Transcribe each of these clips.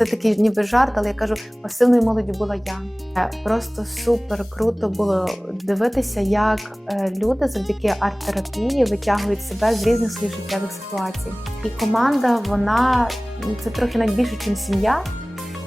це такий ніби жарт, але я кажу, пасивною молоді була я. Е, Просто супер круто було дивитися, як е, люди завдяки арт-терапії витягують себе з різних своїх життєвих ситуацій. І команда, вона ну, це трохи навіть більше, ніж сім'я.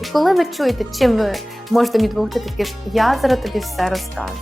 І коли ви чуєте, чим ви можете мені допомогти, ти ж я зараз тобі все розкажу.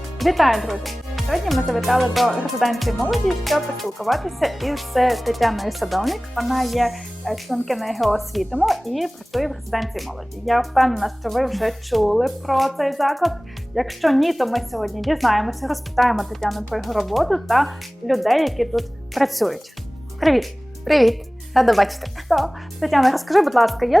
Вітаю, друзі! Сьогодні ми завітали до резиденції молоді, щоб поспілкуватися із Тетяною Садовник. Вона є е, членкиною геосвітому і працює в резиденції молоді. Я впевнена, що ви вже чули про цей заклад. Якщо ні, то ми сьогодні дізнаємося, розпитаємо Тетяну про його роботу та людей, які тут працюють. Привіт! Привіт, рада бачити. То, Тетяна, розкажи, будь ласка, я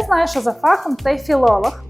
знаю, що за фахом ти філолог,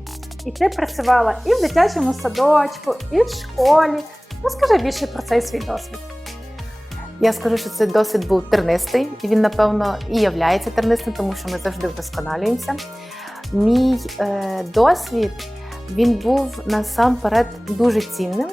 і ти працювала і в дитячому садочку, і в школі. Розкажи більше про цей свій досвід. Я скажу, що цей досвід був тернистий, і він, напевно, і являється тернистим, тому що ми завжди вдосконалюємося. Мій е, досвід він був насамперед дуже цінним,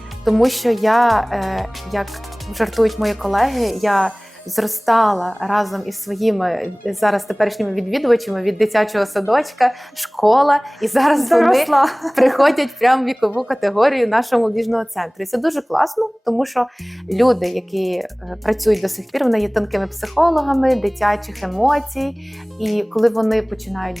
тому що я, е, як жартують мої колеги, я зростала разом із своїми зараз теперішніми відвідувачами від дитячого садочка, школа, і зараз вони приходять прямо в вікову категорію нашого молодіжного центру. І це дуже класно, тому що люди, які е, працюють до сих пір, вони є тонкими психологами дитячих емоцій. І коли вони починають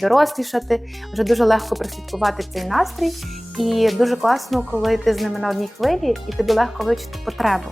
дорослішати, вже дуже легко прослідкувати цей настрій. І дуже класно, коли ти з ними на одній хвилі, і тобі легко вивчити потребу.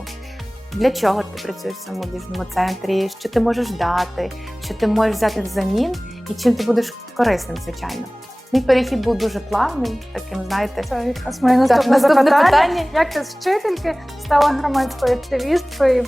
Для чого ти працюєш в цьому молодіжному центрі, що ти можеш дати, що ти можеш взяти взамін, і чим ти будеш корисним, звичайно. Мій перехід був дуже плавний, таким, знаєте, Це якраз моє Так, наступне, запитання. запитання. Як ти з вчительки стала громадською активісткою?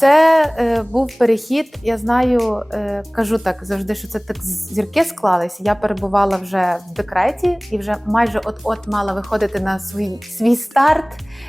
Це е, був перехід. Я знаю, е, кажу так завжди, що це так зірки склались. Я перебувала вже в декреті і вже майже от-от мала виходити на свій, свій старт.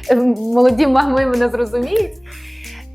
Е, Молоді мами мене зрозуміють.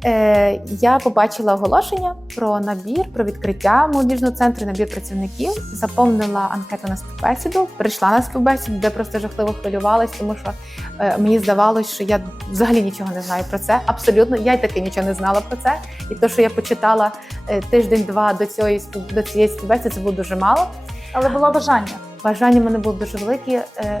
Е, я побачила оголошення про набір, про відкриття молодіжного центру, набір працівників, заповнила анкету на співбесіду, прийшла на співбесіду, де просто жахливо хвилювалась, тому що е, мені здавалось, що я взагалі нічого не знаю про це. Абсолютно, я й таки нічого не знала про це. І те, що я почитала е, тиждень-два до цієї до цієї співбесіди, це було дуже мало. Але було бажання. Бажання в мене було дуже велике е,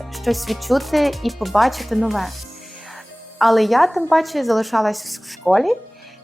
щось відчути і побачити нове. Але я тим паче залишалась в школі.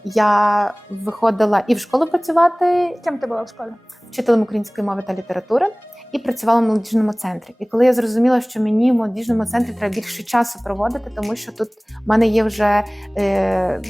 Я виходила і в школу працювати Ким ти була в школі? вчителем української мови та літератури і працювала в молодіжному центрі. І коли я зрозуміла, що мені в молодіжному центрі треба більше часу проводити, тому що тут в мене є вже е,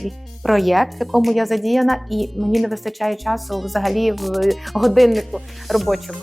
проєкт, в якому я задіяна, і мені не вистачає часу взагалі в годиннику робочому.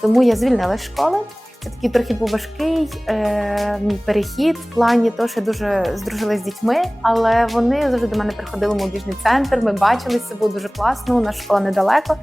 Тому я звільнилась з школи. Це такий трохи був важкий е, перехід в плані того, що я дуже здружилась з дітьми, але вони завжди до мене приходили в молодіжний центр. Ми бачилися, було дуже класно. Наша школа недалеко.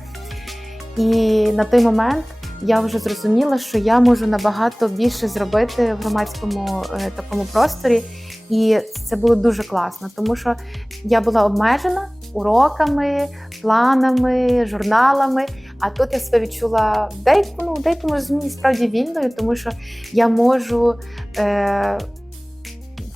І на той момент я вже зрозуміла, що я можу набагато більше зробити в громадському е, такому просторі. І це було дуже класно, тому що я була обмежена уроками, планами, журналами. А тут я себе відчула в деякому, в деякому розумінні справді вільною, тому що я можу е,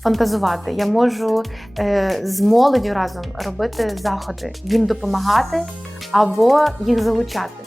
фантазувати, я можу е, з молоддю разом робити заходи, їм допомагати або їх залучати.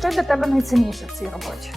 Що для тебе найцінніше в цій роботі?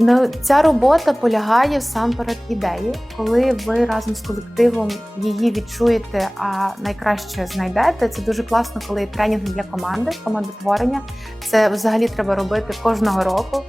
Ну, ця робота полягає сам перед ідеї, коли ви разом з колективом її відчуєте, а найкраще знайдете. Це дуже класно, коли є тренінг для команди, командотворення. Це взагалі треба робити кожного року,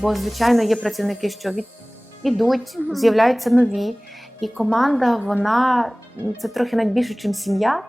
бо звичайно є працівники, що від ідуть, Мгм. з'являються нові, і команда вона ну, це трохи навіть більше, ніж сім'я.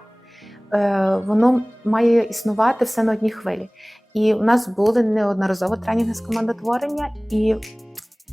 Е, Воно має існувати все на одній хвилі. І у нас були неодноразово тренінги з командотворення. І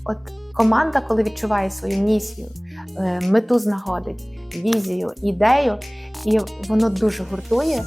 от команда, коли відчуває свою місію, е, мету знаходить, візію, ідею, і воно дуже гуртує.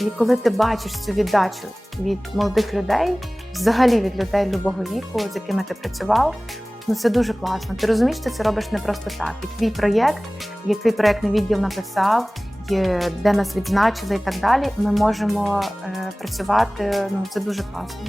І коли ти бачиш цю віддачу від молодих людей, взагалі від людей любого віку, з якими ти працював, ну це дуже класно. Ти розумієш, ти це робиш не просто так. І твій проєкт, який проєктний відділ написав, де нас відзначили і так далі, ми можемо е, працювати. Ну це дуже класно.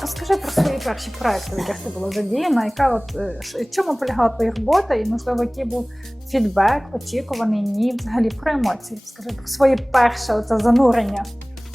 Розкажи про свої перші проекти, в яких ти була задіяна, яка от е, чому полягала твоя робота, і можливо, який був фідбек, очікуваний, ні, взагалі про емоції. Скажи про своє перше оце занурення.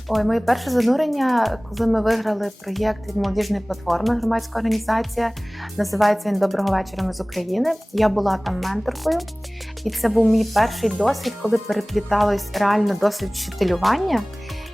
Ой, моє перше занурення, коли ми виграли проєкт від молодіжної платформи, громадська організація. Називається він Доброго вечора. Ми з України. Я була там менторкою, і це був мій перший досвід, коли перепліталось реально досвід вчителювання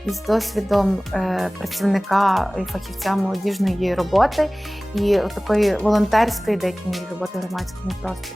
із досвідом е, працівника і фахівця молодіжної роботи і такої волонтерської деякої роботи в громадському просторі.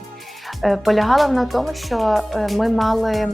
Е, полягала вона в тому, що е, ми мали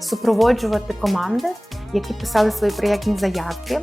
супроводжувати команди які писали свої проєктні заявки.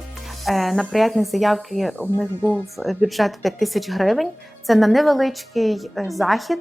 На проєктні заявки у них був бюджет 5 тисяч гривень. Це на невеличкий захід.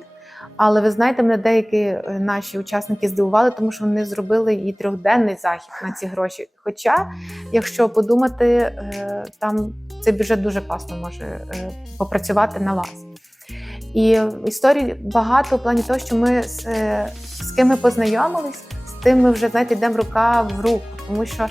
Але ви знаєте, мене деякі е, наші учасники здивували, тому що вони зробили і трьохденний захід на ці гроші. Хоча, якщо подумати, е, там цей бюджет дуже класно може е, попрацювати на вас. І історій багато в плані того, що ми з, з ким ми познайомились, з тим ми вже знаєте, йдемо рука в руку, тому що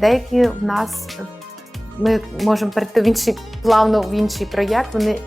деякі в нас ми можемо перейти в інший плавно в інший проєкт. Вони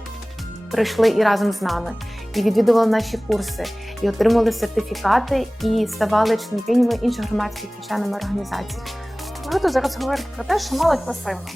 прийшли і разом з нами, і відвідували наші курси, і отримали сертифікати, і ставали членкинями інших громадських і членами організацій. Багато зараз говорять про те, що молодь пасивна.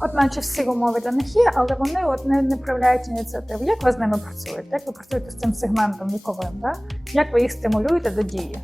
От наче всі умови для них є, але вони от не, не проявляють ініціативу. Як ви з ними працюєте? Як ви працюєте з цим сегментом віковим? Да? Як ви їх стимулюєте до дії?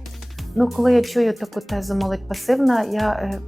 Ну, коли я чую таку тезу молодь пасивна, я е,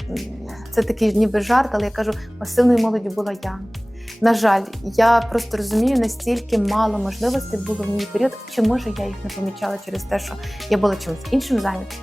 це такий ніби жарт, але я кажу, пасивною молоддю була я. На жаль, я просто розумію, настільки мало можливостей було в мій період, чи може я їх не помічала через те, що я була чимось іншим зайнята.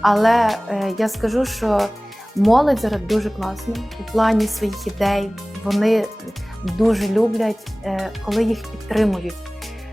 Але е, я скажу, що молодь зараз дуже класна у плані своїх ідей. Вони дуже люблять, е, коли їх підтримують.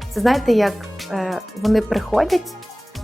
Це знаєте, як е, вони приходять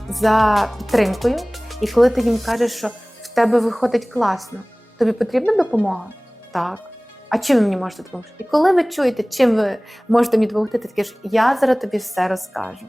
за підтримкою, і коли ти їм кажеш, що в тебе виходить класно, тобі потрібна допомога? Так. А чим ви мені можете допомогти? І коли ви чуєте, чим ви можете мені допомогти, ти кажеш, я зараз тобі все розкажу.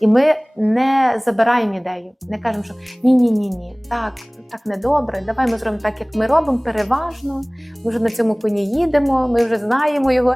І ми не забираємо ідею, не кажемо, що ні, ні, ні, так, так не добре. Давай ми зробимо так, як ми робимо, переважно. Ми вже на цьому коні їдемо, ми вже знаємо його.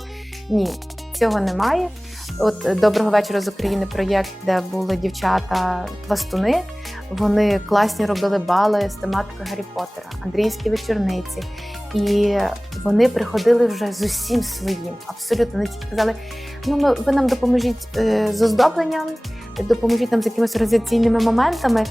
Ні, цього немає. От доброго вечора з України проєкт, де були дівчата пластуни. Вони класні робили бали з тематикою Гаррі Поттера, Андрійські вечорниці. І вони приходили вже з усім своїм. Абсолютно не тільки казали: ну ми ви нам допоможіть е, з оздобленням, допоможіть нам з якимись організаційними моментами,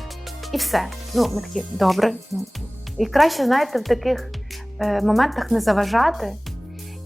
і все. Ну, ми такі добре. Ну і краще, знаєте, в таких е, моментах не заважати.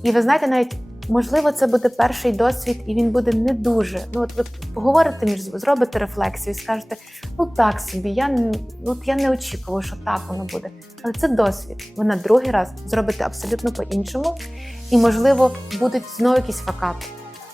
І ви знаєте, навіть можливо, це буде перший досвід, і він буде не дуже. Ну, от ви поговорите між зробите рефлексію і скажете, ну так собі, я ну, от я не очікувала, що так воно буде. Але це досвід. Ви на другий раз зробите абсолютно по-іншому, і, можливо, будуть знову якісь факапи.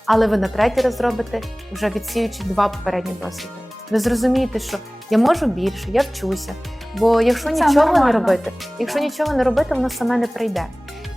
Але ви на третій раз зробите, вже відсіючи два попередні досвіди. Ви зрозумієте, що я можу більше, я вчуся. Бо якщо Це нічого не робити, якщо Так. нічого не робити, воно саме не прийде.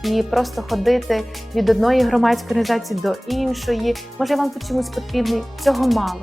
І просто ходити від одної громадської організації до іншої, може я вам по чомусь потрібний, цього мало.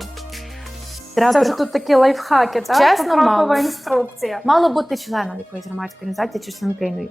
Треба Це вже тут такі лайфхаки, так? Чесно, мало. інструкція. Мало бути членом якоїсь громадської організації чи членкиною.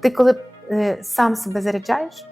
Ти коли е, сам себе заряджаєш,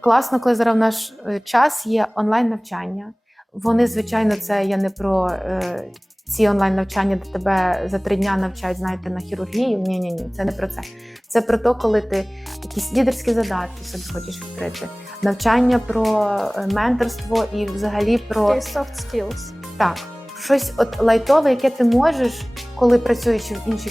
класно, коли зараз в наш е, час є онлайн навчання. Вони, звичайно, це я не про е, ці онлайн навчання, де тебе за три дня навчають, знаєте, на хірургію. Ні, ні, ні, це не про це. Це про те, коли ти якісь лідерські задатки собі хочеш відкрити, навчання про е, менторство і взагалі про soft skills. так, щось от лайтове, яке ти можеш, коли працюючи в іншій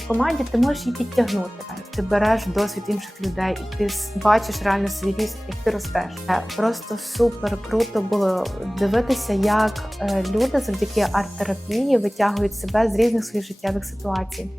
команді, ти можеш її підтягнути. Ти береш досвід інших людей, і ти бачиш реально свій ріст, як ти ростеш. Е, Просто супер круто було дивитися, як е, люди завдяки арт-терапії витягують себе з різних своїх життєвих ситуацій.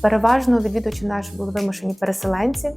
Переважно відвідувачі наші були вимушені переселенці.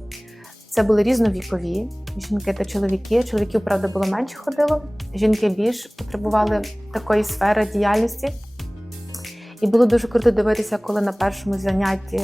Це були різновікові жінки та чоловіки. Чоловіків, правда, було менше ходило. Жінки більш потребували такої сфери діяльності. І було дуже круто дивитися, коли на першому занятті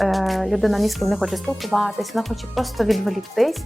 е, людина ні з ким не хоче спілкуватись, вона хоче просто відволіктись.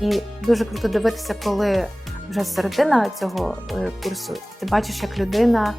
І дуже круто дивитися, коли вже середина цього е, курсу, ти бачиш, як людина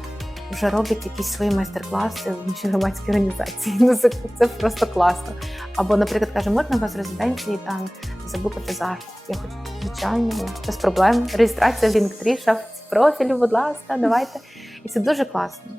вже робить якісь свої майстер-класи в іншій громадській організації. Ну це, це просто класно. Або, наприклад, каже, можна у вас резиденції там забукати захід. Я хочу, звичайно, без проблем. Реєстрація в Linktree, шафці профілю, будь ласка, давайте. І це дуже класно.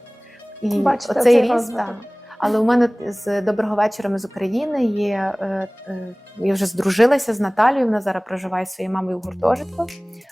І Бачите, оцей цей ріст, так. Але у мене з доброго вечора ми з України є. е, е, Я вже здружилася з Наталією. Вона зараз проживає своєю мамою в гуртожитку.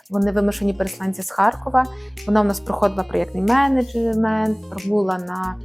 Вони вимушені переселенці з Харкова. Вона у нас проходила проєктний менеджмент, пробула на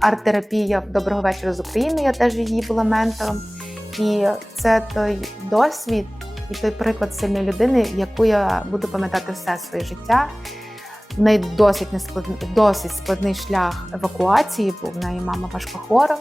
арт-терапія доброго вечора з України. Я теж її була ментором. І це той досвід і той приклад сильної людини, яку я буду пам'ятати все своє життя. В неї досить нескладний, досить складний шлях евакуації, був в неї мама важко важкохвора.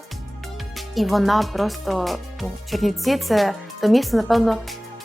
І вона просто ну, Чернівці це то місце, напевно,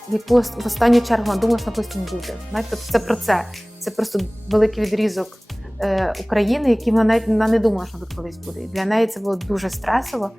в яку в останню чергу вона думала, що вона колись буде. Знаєте, тобто це про це. Це просто великий відрізок е, України, який вона навіть вона не думала, що тут колись буде. І для неї це було дуже стресово.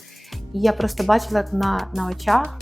І я просто бачила, як на, на очах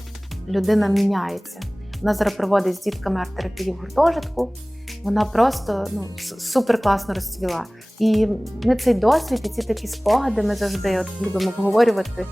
людина міняється. Вона зараз проводить з дітками арт-терапію в гуртожитку. Вона просто ну, супер класно розцвіла. І ми цей досвід і ці такі спогади ми завжди от любимо обговорювати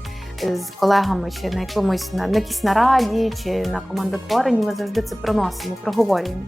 е, з колегами, чи на якомусь на, на якійсь нараді, чи на командотворенні. Ми завжди це проносимо, проговорюємо.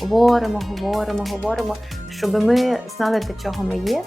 Говоримо, говоримо, говоримо, щоб ми знали, для чого ми є,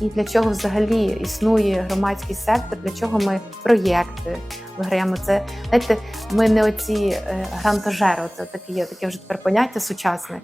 і для чого взагалі існує громадський сектор, для чого ми проєкти виграємо. Це знаєте, ми не оці е, грантожери, це таке є таке вже тепер поняття сучасне.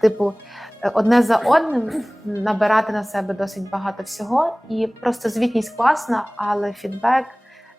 Типу, е, одне за одним набирати на себе досить багато всього, і просто звітність класна, але фідбек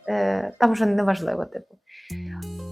е, там вже не важливо. Типу,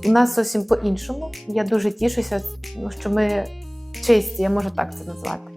у нас зовсім по-іншому. Я дуже тішуся, ну, що ми чисті, я можу так це назвати.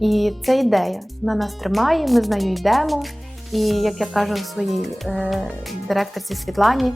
І це ідея. Вона нас тримає, ми з нею йдемо. І як я кажу своїй е, директорці Світлані,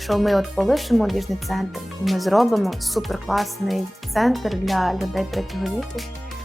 що ми от полишимо молодіжний центр, ми зробимо суперкласний центр для людей третього віку,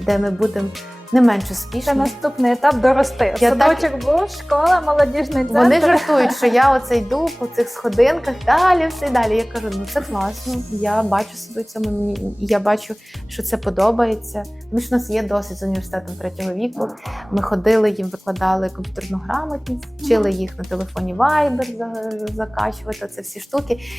де ми будемо не менш Це наступний етап дорости. Я Садочок був, школа, молодіжний центр. Вони жартують, що я оце йду по цих сходинках, далі все і далі. Я кажу, ну це класно. Я бачу себе в цьому мені, я бачу, що це подобається. Тому що в нас є досвід з університетом третього віку. Ми ходили, їм викладали комп'ютерну грамотність, вчили їх на телефоні Viber закачувати це всі штуки.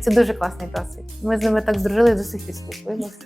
Це дуже класний досвід. Ми з ними так здружилися до сих пір спілкуємося.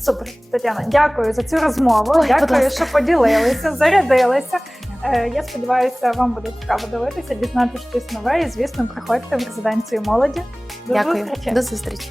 Супер, Тетяна, дякую за цю розмову. Ой, дякую, що поділилися, зарядилися. Е, Я сподіваюся, вам буде цікаво дивитися, дізнатися щось нове. І звісно, приходьте в резиденцію молоді. До Дякую, зустрічі. до зустрічі.